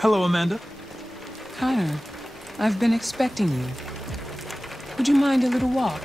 Hello, Amanda. Connor, I've been expecting you. Would you mind a little walk?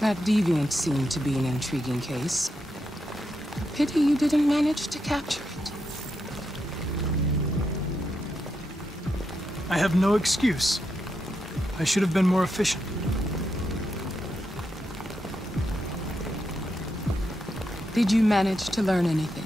That deviant seemed to be an intriguing case. Pity you didn't manage to capture I have no excuse. I should have been more efficient. Did you manage to learn anything?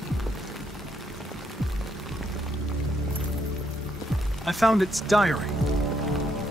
I found its diary,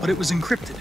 but it was encrypted.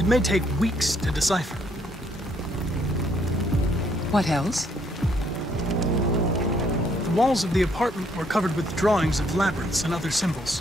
It may take weeks to decipher. What else? The walls of the apartment were covered with drawings of labyrinths and other symbols.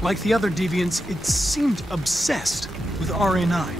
Like the other deviants, it seemed obsessed with RA9.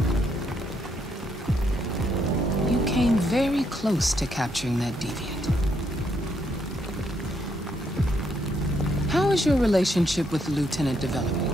You came very close to capturing that deviant. How is your relationship with Lieutenant developing?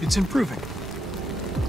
It's improving.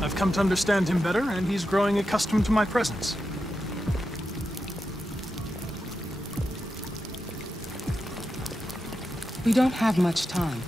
I've come to understand him better, and he's growing accustomed to my presence. We don't have much time.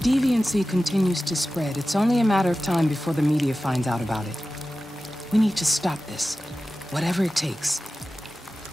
Deviancy continues to spread. It's only a matter of time before the media finds out about it. We need to stop this, whatever it takes.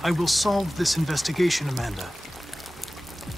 I will solve this investigation, Amanda.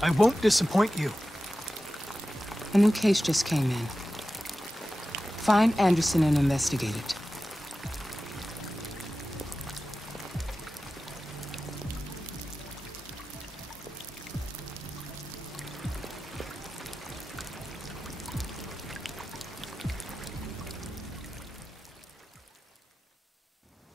I won't disappoint you. A new case just came in. Find Anderson and investigate it.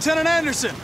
Lieutenant Anderson!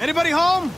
Anybody home?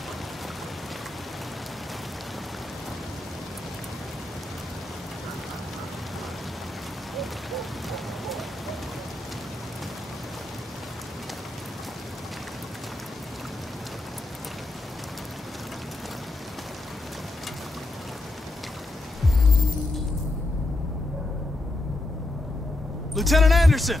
Lieutenant Anderson!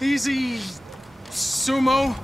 Easy, Sumo.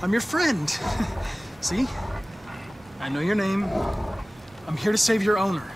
I'm your friend. See? I know your name. I'm here to save your owner.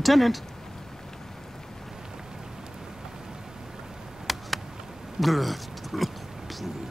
Lieutenant.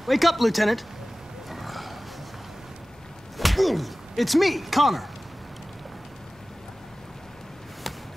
Wake up, Lieutenant. It's me, Connor.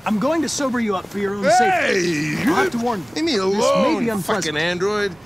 I'm going to sober you up for your own hey, safety. Hey! I have to warn you. Leave me alone, this may be fucking android.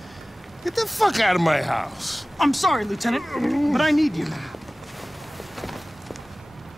Get the fuck out of my house. I'm sorry, Lieutenant, but I need you. now.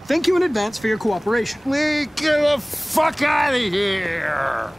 Thank you in advance for your cooperation. We get the fuck out of here!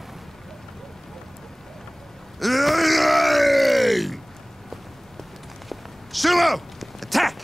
Sumo! Attack!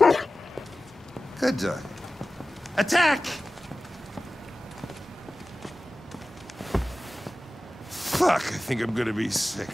Good dog. Attack! Fuck, I think I'm gonna be sick.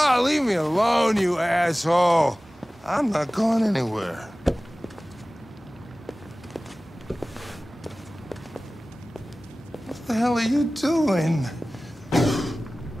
Oh, leave me alone, you asshole. I'm not going anywhere. What the hell are you doing?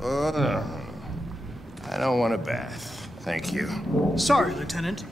Uh, I don't want a bath. Thank you. Sorry, Lieutenant.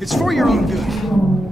It's for your own good.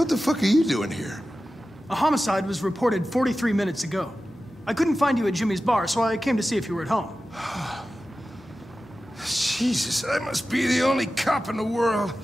What the fuck are you doing here? A homicide was reported 43 minutes ago. I couldn't find you at Jimmy's bar, so I came to see if you were at home. Jesus, I must be the only cop in the world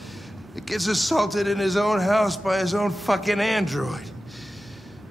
that gets assaulted in his own house by his own fucking android.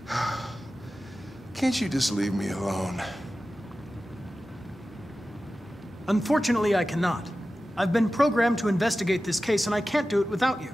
Can't you just leave me alone? Unfortunately, I cannot. I've been programmed to investigate this case, and I can't do it without you.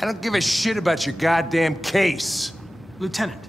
I don't give a shit about your goddamn case. Lieutenant,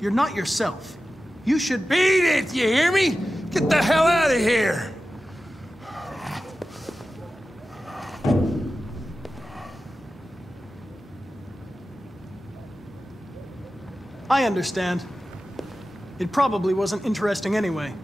you're not yourself. You should. Beat it, you hear me? Get the hell out of here! I understand. It probably wasn't interesting anyway.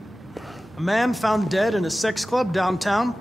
A man found dead in a sex club downtown.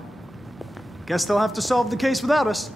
Guess they'll have to solve the case without us.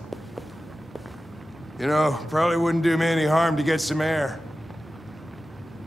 You know, probably wouldn't do me any harm to get some air.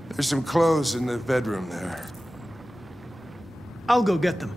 There's some clothes in the bedroom there. I'll go get them.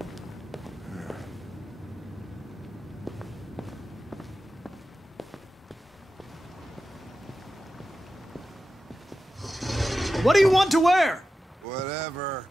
What do you want to wear? Whatever.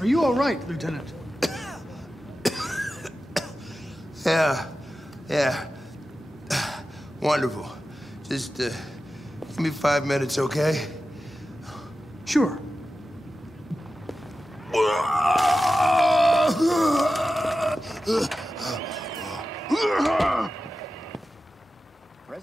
Are you all right, Lieutenant? Yeah, yeah. Wonderful. Just, uh, give me five minutes, okay? Sure.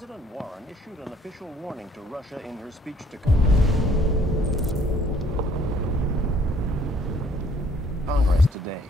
President Warren issued an official warning to Russia in her speech to Congress today,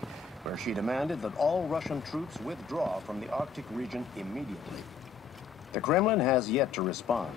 where she demanded that all Russian troops withdraw from the Arctic region immediately. The Kremlin has yet to respond,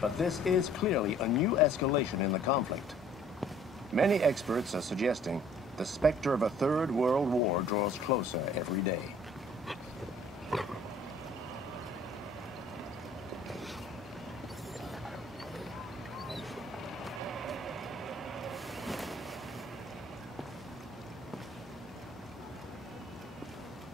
but this is clearly a new escalation in the conflict. Many experts are suggesting the specter of a third world war draws closer every day.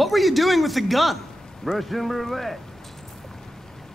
What were you doing with the gun? Russian roulette.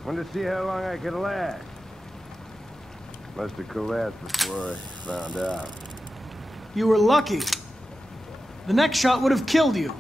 Wanted to see how long I could last. Must have collapsed before I found out. You were lucky. The next shot would have killed you.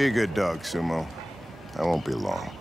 Be a good dog, Sumo. I won't be long.